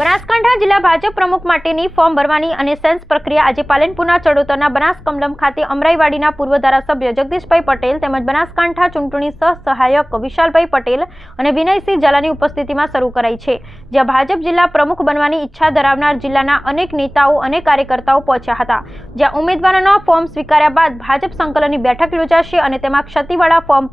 બનાસકાંઠા જિલ્લા ભાજપ પ્રમુખ માટેની ફોર્મ ભરવાની અને સેન્સ પ્રક્રિયા આજે પાલનપુરના ચડોતરના બનાસ કમલમ ખાતે અમરાઈવાડીના પૂર્વ ધારાસભ્ય જગદીશભાઈ પટેલ તેમજ બનાસકાંઠા ચૂંટણી સહ સહાયક વિશાલભાઈ પટેલ અને વિનયસિંહ ઝાલાની ઉપસ્થિતિમાં શરૂ કરાઈ છે, જ્યાં ભાજપ જિલ્લા પ્રમુખ બનવાની ઈચ્છા ધરાવનાર જિલ્લાના અનેક નેતાઓ અને કાર્યકર્તાઓ પહોંચ્યા હતા, જ્યાં ઉમેદવારોના ફોર્મ સ્વીકાર્યા બાદ ભાજપ સંકલનની બેઠક યોજાશે અને તેમાં ક્ષતિવાળા ફોર્મ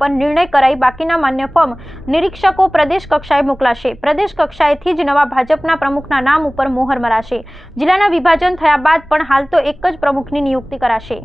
પર નિર્ણય કરાઈ બાકીના માન્ય ફોર્મ નિરીક્ષકો પ્રદેશ કક્ષાએ મોકલાશે, પ્રદેશ કક્ષાએથી જ નવા ભાજપના પ્રમુખના નામ ઉપર મોહર મરાશે. જિલ્લાના વિભાજન થયા બાદ પણ હાલ તો એક જ પ્રમુખની નિયુક્તિ કરાશે.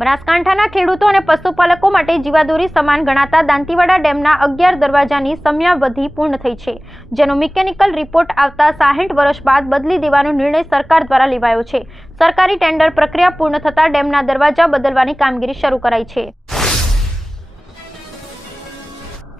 બનાસકાંઠાના ખેડૂતો અને પશુપાલકો માટે જીવાદોરી સમાન ગણાતા દાંતીવાડા ડેમના અગિયાર દરવાજાની સમયાવધિ પૂર્ણ થઈ છે, જેનો મિકેનિકલ રિપોર્ટ આવતા સાહીઠ વર્ષ બાદ બદલી દેવાનો નિર્ણય સરકાર દ્વારા લેવાયો છે. સરકારી ટેન્ડર પ્રક્રિયા પૂર્ણ થતાં ડેમના દરવાજા બદલવાની કામગીરી શરૂ કરાઈ છે.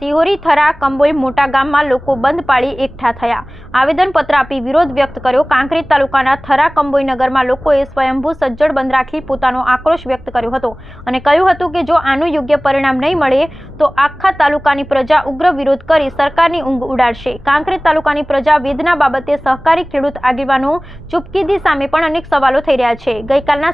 સિહોરી થરા કંબોઈ મોટા ગામમાં લોકો બંધ પાળી એકઠા થયા. આવેદનપત્ર આપી વિરોધ વ્યક્ત કર્યો. કાંકરેજ તાલુકાના થરા કંબોઈ નગરમાં લોકોએ સ્વયંભૂ સજ્જડ બંધ રાખી પોતાનો આક્રોશ વ્યક્ત કર્યો હતો અને કહ્યું હતું કે જો આનું યોગ્ય પરિણામ નહીં મળે, તો આખા તાલુકાની પ્રજા ઉગ્ર વિરોધ કરી સરકારની ઊંઘ ઉડાડશે. કાંકરેજ તાલુકાની પ્રજા વેદના બાબતે સહકારી ખેડૂત આગેવાનો ચૂપકીદી સામે પણ અનેક સવાલો થઈ રહ્યા છે. ગઈકાલના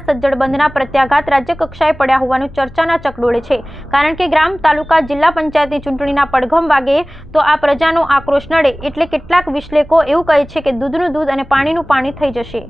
સજ્જડ બંધના પ્રત્યાઘાત રાજ્ય કક્ષાએ પડ્યા હોવાનું ચર્ચાના ચકડોળે છે. કારણ કે ગ્રામ, તાલુકા, જિલ્લા પંચાયતની ચૂંટણીના પડઘમ વાગે તો આ પ્રજાનો આક્રોશ નડે એટલે કેટલાક વિશ્લેષકો એવું કહે છે કે દૂધનું દૂધ અને પાણીનું પાણી થઈ જશે.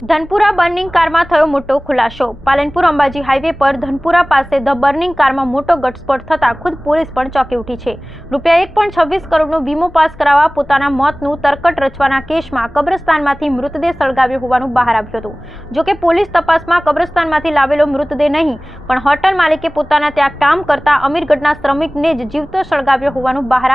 ધનપુરા બર્નિંગ કારમાં થયો મોટો ખુલાસો. પાલનપુર અંબાજી હાઈવે પર ધનપુરા પાસે ધ બર્નિંગ કારમાં મોટો ઘટસ્ફોટ થતાં ખુદ પોલીસ પણ ચોંકી ઉઠી છે. રૂપિયા એક પોઈન્ટ છવ્વીસ કરોડનો વીમો પાસ કરાવવા પોતાના મોતનું તરકટ રચવાના કેસમાં કબ્રસ્તાનમાંથી મૃતદેહ સળગાવ્યો હોવાનું બહાર આવ્યું હતું. જોકે પોલીસ તપાસમાં કબ્રસ્તાનમાંથી લાવેલો મૃતદેહ નહીં, પણ હોટલ માલિકે પોતાના ત્યાં કામ કરતા અમીરગઢના શ્રમિકને જ જીવતો સળગાવ્યો હોવાનું બહાર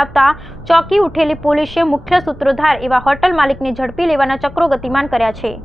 આવતા ચોંકી ઉઠેલી પોલીસે મુખ્ય સૂત્રધાર એવા હોટલ માલિકને ઝડપી લેવાના ચક્રો ગતિમાન કર્યા છે.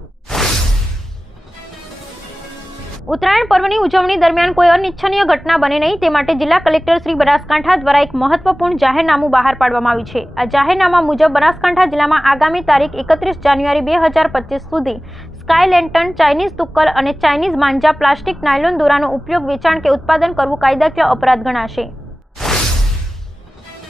ઉત્તરાયણ પર્વની ઉજવણી દરમિયાન કોઈ અનિચ્છનીય ઘટના બને નહીં. તે માટે જિલ્લા કલેક્ટર શ્રી બનાસકાંઠા દ્વારા એક મહત્વપૂર્ણ જાહેરનામું બહાર પાડવામાં આવ્યું છે. આ જાહેરનામા મુજબ બનાસકાંઠા જિલ્લામાં આગામી તારીખ એકત્રીસ જાન્યુઆરી બે હજાર પચીસ સુધી સ્કાય લેન્ટર્ન, ચાઇનીઝ તુક્કલ અને ચાઇનીઝ માંજા પ્લાસ્ટિક નાયલોન દોરાનો ઉપયોગ વેચાણ કે ઉત્પાદન કરવું કાયદાકીય અપરાધ ગણાશે.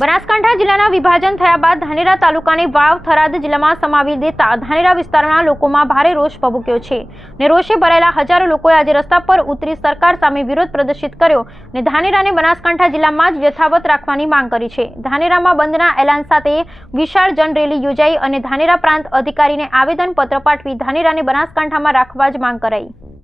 બનાસકાંઠા જિલ્લાના વિભાજન થયા બાદ ધાનેરા તાલુકાને વાવ થરાદ જિલ્લામાં સમાવી દેતા ધાનેરા વિસ્તારના લોકોમાં ભારે રોષ ભભૂક્યો છે ને રોષે ભરાયેલા હજારો લોકોએ આજે રસ્તા પર ઉતરી સરકાર સામે વિરોધ પ્રદર્શિત કર્યો ને ધાનેરાને બનાસકાંઠા જિલ્લામાં જ યથાવત રાખવાની માંગ કરી છે. ધાનેરામાં બંધના એલાન સાથે વિશાળ જનરેલી યોજાઈ અને ધાનેરા પ્રાંત અધિકારીને આવેદનપત્ર પાઠવી ધાનેરાને બનાસકાંઠામાં રાખવા જ માંગ કરાઈ.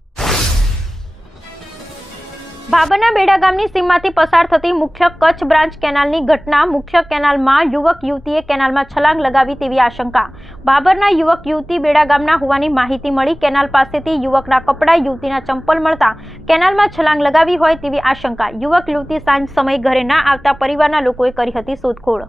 ભાબરના બેડા ગામની સીમમાંથી પસાર થતી મુખ્ય કચ્છ બ્રાન્ચ કેનાલની ઘટના મુખ્ય કેનાલમાં યુવક યુવતીએ કેનાલમાં છલાંગ લગાવી તેવી આશંકા. બાબરના યુવક યુવતી બેડા ગામના હોવાની માહિતી મળી કેનાલ પાસેથી યુવકના કપડાં યુવતીના ચંપલ મળતા કેનાલમાં છલાંગ લગાવી હોય તેવી આશંકા. યુવક યુવતી સાંજ સમયે ઘરે ના આવતા પરિવારના લોકોએ કરી હતી શોધખોળ.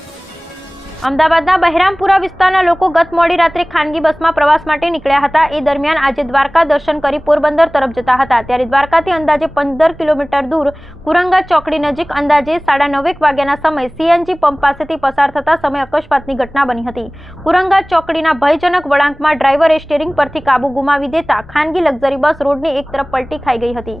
અમદાવાદના બહેરામપુરા વિસ્તારના લોકો ગત મોડી રાત્રે ખાનગી બસમાં પ્રવાસ માટે નીકળ્યા હતા. એ દરમિયાન આજે દ્વારકા દર્શન કરી પોરબંદર તરફ જતા હતા. ત્યારે દ્વારકાથી અંદાજે પંદર કિલોમીટર દૂર કુરંગા ચોકડી નજીક અંદાજે સાડા નવેક વાગ્યાના સમયે સીએનજી પંપ પાસેથી પસાર થતા સમય અકસ્માતની ઘટના બની હતી. કુરંગા ચોકડીના ભયજનક વળાંકમાં ડ્રાઈવરે સ્ટેરિંગ પરથી કાબુ ગુમાવી દેતા ખાનગી લક્ઝરી બસ રોડની એક તરફ પલટી ખાઈ ગઈ હતી.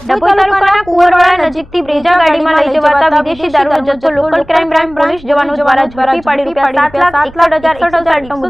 ડભોઈ તાલુકાના કુંવરવાડા નજીકથી બ્રેજા ગાડીમાં લઈ જવાતા વિદેશી દારૂનો જથ્થો લોકલ ક્રાઇમ બ્રાન્ચ પોલીસ જવાનો દ્વારા ઝડપી પાડી રૂપિયા સાત લાખ એકસઠ હજાર એકસઠ સાઠનો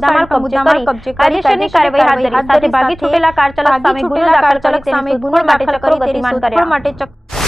મુદ્દામાલ કબજે કરી કાયદેસરની કાર્યવાહી હાથ ધરી સાથે ભાગી છૂટેલા કાર ચાલક સામે ગુનો દાખલ કરી સામે ગુનો માટે ચક્રો ગતિમાન કર્યા. માટે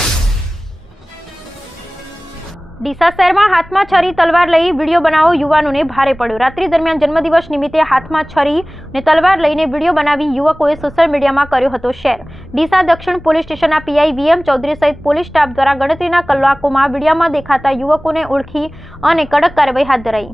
ડીસા શહેરમાં હાથમાં છરી, તલવાર લઈ વીડિયો બનાવો યુવાનોને ભારે પડ્યો. રાત્રિ દરમિયાન જન્મદિવસ નિમિત્તે હાથમાં છરી ને તલવાર લઈને વીડિયો બનાવી યુવકોએ સોશિયલ મીડિયામાં કર્યો હતો શેર ડીસા દક્ષિણ પોલીસ સ્ટેશનના પીઆઈ વીએમ ચૌધરી સહિત પોલીસ સ્ટાફ દ્વારા ગણતરીના કલાકોમાં વિડીયોમાં દેખાતા યુવકોને ઓળખી અને કડક કાર્યવાહી હાથ ધરાઈ.